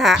ทะ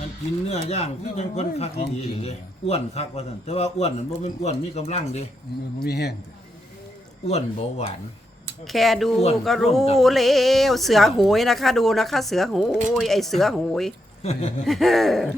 มันกินเนื้อย่างคือจังคนคักดีๆเลยอ้วนคักว่าซั่นแต่ว่าอ้วนนั่นบ่แม่นอ้วนมีกำลังเด้มันบ่มีแห้งอ้วนเบาหวาน แค่ดูอ้วนก็รู้อ้วน แล้วเสือโหยนะคะ ดูนะคะ เสือโหยไอเสือโหย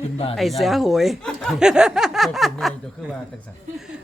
เป็นบาทไอเสือโหยเจ้าเป็นเลยเจ้าคือว่าจังซั่น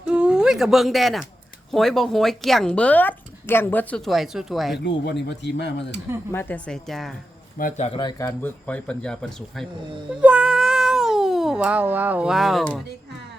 อุ้ยกระเบิงแดนอะโหยบ่โหยเกี่ยงเบิดเกี่ยงเบิดสุดถวยสุดถวยเด็กรู้ว่านี่ว่าทีมามาจากไหนมาแต่ใส่จ้า มาจากรายการเวิร์กพอยต์ปัญญาปันสุขให้ผมว้าวว้าวว้าวว้าว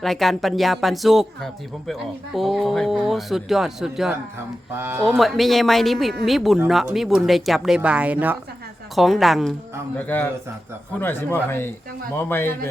รายการปัญญาปันสุข ครับที่ผมไปออกโอ้เขาให้ผมมาสุดยอดสุดยอด ทำปลาโอ้หมดไม่ใช่ไม้นี้มีมีบุญเนาะมีบุญได้จับได้บายเนาะของดัง แล้วก็ผู้หน่อยสิมอบให้หมอไม่ไป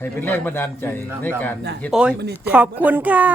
ให้เป็นแรงบันดาลใจในการเฮ็ดโอ้ยคลิปขอบคุณค่ะ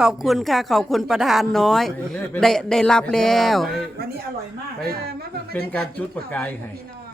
ขอบคุณค่ะ ขอบคุณประธานน้อย ได้ได้รับแล้ว วันนี้อร่อยมากไปเป็นการจุดประกายให้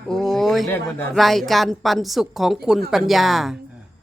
โอ้ยแรงบันดาลใจรายการปันสุขของคุณปัญญา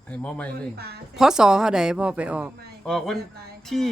ให้หมอไม่เลยพศเท่าใดพ่อไปออก ออกวันที่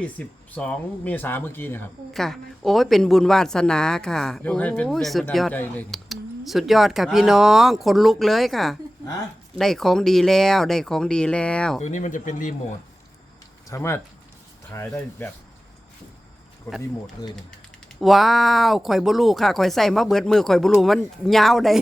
22เมษายนเมื่อกี้เนะครับ ค่ะ โอ้ยเป็นบุญวาสนาค่ะยกให้เป็นโอ้แรยงสุบัดนยดาอลดใจเลยนี่สุดยอดค่ะพี่น้อง คนลุกเลยค่ะ ฮะได้ของดีแล้วได้ของดีแล้ว ตัวนี้มันจะเป็นรีโมท สามารถถ่ายได้แบบกดรีโมทเลยนี่ว้าวข่อยบ่รู้ค่ะข่อยใส่มาเบิดมือข่อยบ่รู้มันยาวได้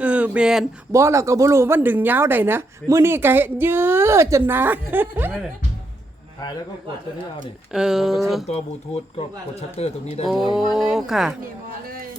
เออแมนบ่เราก็บ่รู้มันดึงยาวได้นะมื้อนี้ก็เฮ็ดยืดจนนะ เห็นไหมเนี่ย ถ่ายแล้วก็กดตัวนี้เอาดิเออมันก็เชื่อมตัวบลูทูธก็กดชัตเตอร์ตรงนี้ได้โอ้เลยค่ะ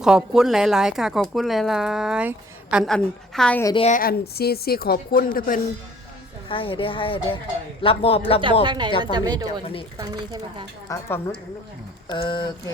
ขอบคุณหลาย ๆ ค่ะ ขอบคุณหลาย ๆ อัน อันให้ให้แด่อันซีซีขอบคุณที่เพิ่นให้ให้แด่ให้ให้แด่รับมอบ รับมอบจับข้างไหนมันฝั่จะไม่โดจับนฝั่งนี้ฝั่งนี้ใช่ไหมคะ อะฝั่งนู้นฝั่งนู้นเออโอเค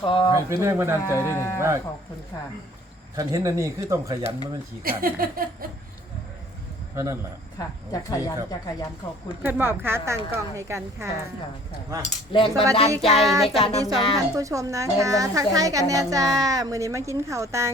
ขอให้เป็นแรงบันดาลใจได้นี่ว่า ขอบคุณค่ะ คันเห็นอันนี้คือต้องขยันมันเป็นขี้ขัน เพราะนั่นแหละ ค่ะ จะขยัน โอเคครับ จะขยันขอบคุณเพื่อนบอกค้าต่างกล่องให้กันค่ะ ค่ะค่ะมา แรงสบันวัสดาดีลใจค่ะในสการวัสดีสทำองงาท่านนผู้ชมนะแรงคะบันดาลใจทักทายกันเนี่ยในการทำงาน จ้ามื้อนี้มากินข้าวตัง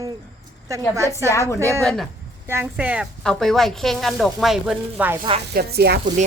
จังเกือบหวัดจะเสียหุ่นเด้เพิ่นน่ะยางแสบเอาไปไหว้เข่งอันดอกไม้เพิ่นไหว้พระเกือบเสียพุ่นเด้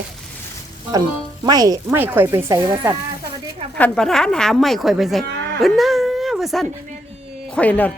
อันไม่ไม่ค่อยไปใส่ว่าซั่นสวัสดีค่ะท่านประธานถามไม่ค่อยไปใส่เพิ่นน่าว่าซั่นแม่ลีค่อยน่ะ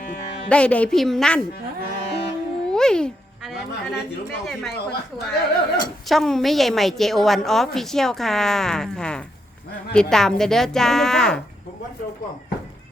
ได้ได้พิมพ์นั่นอุ้ย อันนั้นอันนั้นแม่ใหญ่ใหม่คนสวยช่องแม่ใหญ่ใหม่ JO1 Official ค่ะค่ะ ติดตามเด้อเด้อจ้า ผมวัดเจ้ากล้อง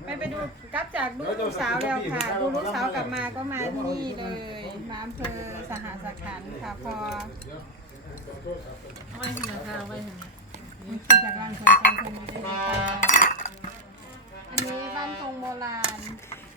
ไปไปดูกลับจากดูลูกสาวแล้วค่ะ ดูลูกสาวกลับมาก็มาที่นี่เลยมาอำเภอสหสขันธ์ค่ะพอไว้หันค่ะไว้หันจากร่างคนคนคนนี้ได้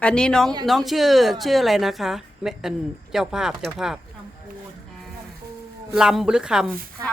อันนี้น้องน้องชื่อชื่ออะไรนะคะแม่อันเจ้าภาพเจ้าภาพคำปูนค่ะคำปูนลำหรือคค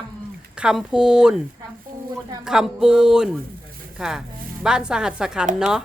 ำคำพูนำคำปูนคำปูนค่ะ บ้านสหัสขันธ์เนาะ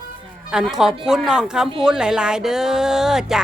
อันขอบคุณน้องคำพูนหลาย ๆ เด้อจ้ะ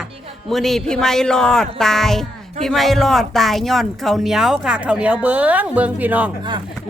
มือนี้พี่ไม่รอดตาย พี่ไม่รอดตายย้อนข้าวเหนียวค่ะข้าวเหนียวเบิ้งเบิ้งพี่น้อง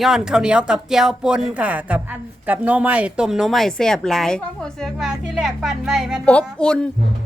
ย้อนข้าวเหนียวกับแจ่วปนค่ะ กับกับหน่อไม้ต้มหน่อไม้แซ่บหลายความผู้ซึกว่าที่แรกปั่นไว้แม่นอบอุ่น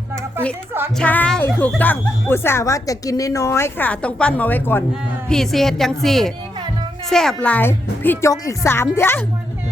แล้วก็ปั่นที่สองใช่ถูกต้องอุตส่าห์ว่าจะกินน้อยๆค่ะ ต้องปั้นมาไว้ก่อน พี่สิเฮ็ดจังซี่นี่ค่ะน้องนาแซ่บหลาย พี่จกอีกสามเด้อ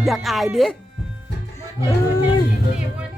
อยากอายดิสี่วันแห้ง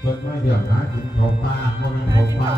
เพิ่นไม่เดือดร้อนกินของป้าเพราะมันของป้า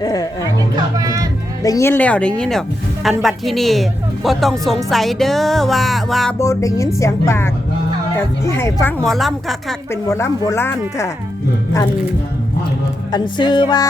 เออเออกินข้าวบ้านได้ยินแล้วได้ยินแล้วอันบัดที่นี่บ่ต้องสงสัยเด้อว่าว่าบ่ได้ยินเสียงปากแต่ที่ให้ฟังหมอลำคักๆเป็นหมอลำโบราณค่ะ อัน อันชื่อว่า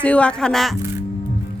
ชื่อว่าคณะ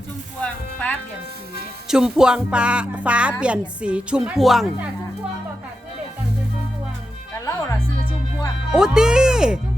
ชุมพวงฟ้าเปลี่ยนสีชุมพวงฟ้าฟ้าเปลี่ยนสีชุมพวงจากชุมพวงบอกค่ะคือเด็กกันคือชุมพวงแต่เล่าล่ะซื้อชุมพวงอุติชุม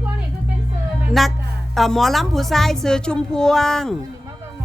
นักเอ่อหมอลำผู้ชายซื้อชุมพวง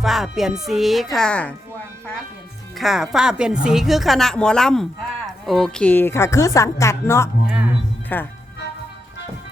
ฟ้าเปลี่ยนสีค่ะ พวงฟ้าเปลี่ยนสีค่ะ ฟ้าเปลี่ยนสีคือคณะหมอลค่ะำโอเคค่ะ คือสังกัดเนาะ จ้าค่ะ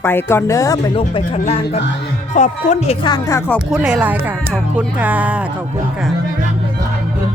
ไปก่อนเด้อไปลงไปข้างล่างก่อนขอบคุณอีกครั้งค่ะ ขอบคุณหลายๆค่ะ ขอบคุณค่ะ ขอบคุณค่ะ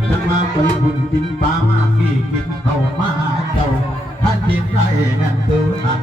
จะมาไปบุญกินปลามาพี่กินเข้าวมาเจ้าท่านกินไรนั่นคืออัน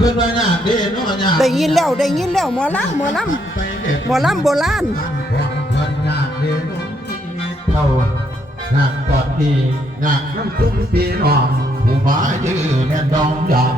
เพิ่นว่าหน้าเด้เนาะหน้าได้ยินแล้วได้ยินแล้วหมอลำหมอลำหมอลำโบราณเท่านักตอนที่นักน้ำคุ้มปีนองผู้มายืนแน่นดองยอง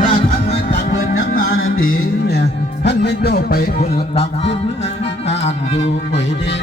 ถ้าท่านมาจากเมือยังมาดีเนี่ยท่านไม่โดไปคนลำดับขึ้นอ่านดูหน่ดี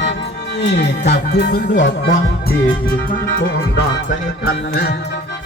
กลับขึ้นมันดวดบองทีมันโกงด ใส่กันนะ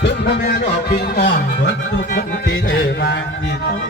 ขึ้นพ่อแม่ดอกพิงอ่อนเหมือนทุกคนที่ได้มาที่ต้อง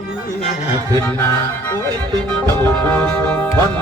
ขึ้นมาโอ้ยตึงเจ้าผู้สุขคน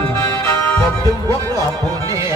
ผมจึงวกดอกผู้นี้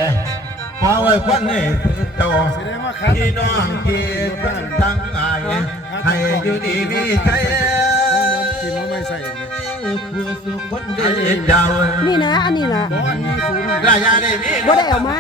พอไว้ควันนี่คือเจ้าแสดงว่าครับพี่น้องที่ตั้งตั้งอายให้อยู่ดีมีใจนี่นะอันนี้ล่ะบ่อันนี้ศูนย์รายาได้มีบ่ได้เอามา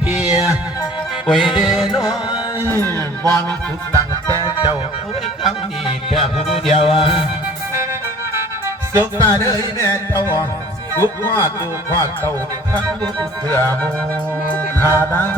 เพีย ไว้เดน้อยบอนสุดตั้งแต่เจ้าเอาไว้คำนี้แค่ผู้เดียวสุขตาเด้อแม่เจ้าลุกว่าดูขวาเจ้าทั้งบุญเสือโมขาดัง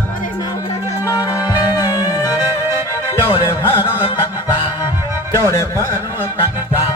เจ้าได้พาน้องกันตางเจ้าได้พาน้องกันตา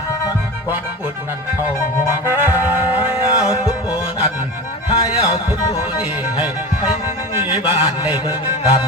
บ้านในเมืองกัน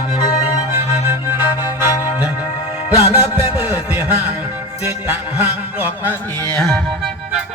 ลาลับไปเมื่อสิห่างสิจังห่างดอกนาเนีย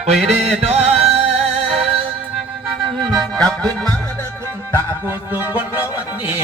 ปุยเดดอยกลับขึ้นมาเด้อคุณตาผู้สุขคนละวันนี้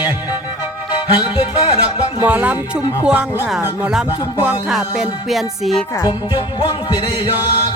หันขึ้นมาดอกบังหมอลำชุมพวงค่ะ หมอลำชุมพวงค่ะ เป็นเปลี่ยนสีค่ะ ผมจุงพวงสิได้ยอน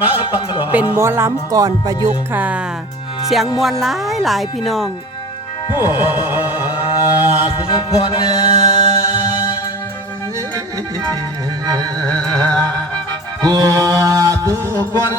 มาฟังหรอเป็นหมอลำก่อนประยุกต์ค่ะ เสียงมวลหลายหลายพี่น้อง ผัวสุกคนผัวสุกคน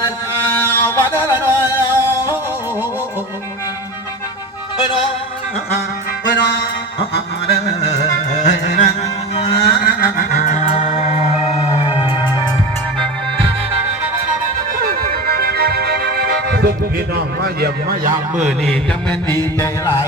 วันละน้อยไปน้องไปน้องเด้อนะทุกพี่น้องมาเยี่ยมมายามมือนี่จังแม่นดีใจหลาย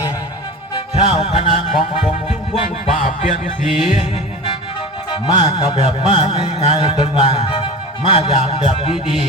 ชาคณะของผมชุ่มพ่วงป่าเปลี่ยนสี มากก็แบบมากง่ายๆเป็นว่ามาอย่างแบบดี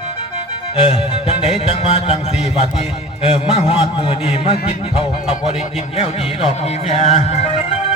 ๆเออจังไหนจังว่าจังสีบาทีเออมาหอดมือนี่มากินเขาวกับ่ได้กินแล้วดีดอกนี่แม่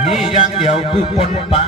นี่อย่างเดียวคือคนป่า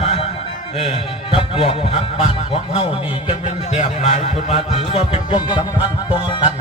เออกับพวกผักบ้านของเฮานี่จังเป็นแสบหลายคนว่าถือว่าเป็นความสัมพันธ์ต่อกัน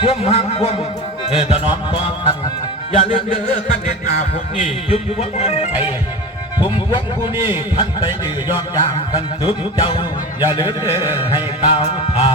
ความหักความเออถนอมต่อกัน อย่าลืมเด้อขันเด็ดอาพวกนี้ยุบยุบวันไปผมหวังผู้นี้ท่านไปดื้อยอมยามกันทุกเจ้า อย่าลืมเด้อให้ตาวทำ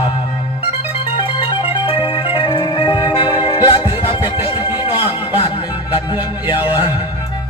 และถือว่าเป็นเด้อพี่น้องบ้านหนึ่งกันเมืองเดียว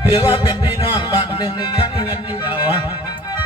ถือว่าเป็นพี่น้องบ้านหนึ่งกันเมืองเดียว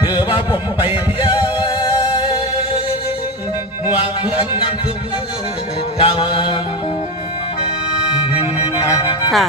ถือว่าผมไปเที่ยวห่วงเพื่อนนั้นทุกเจ้า ค่ะ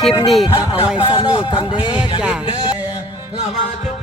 คลิปนี้ก็เอาไว้ซ้ำนี้กันเด้อจ้าลามาจุก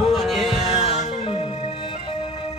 ผู้ะ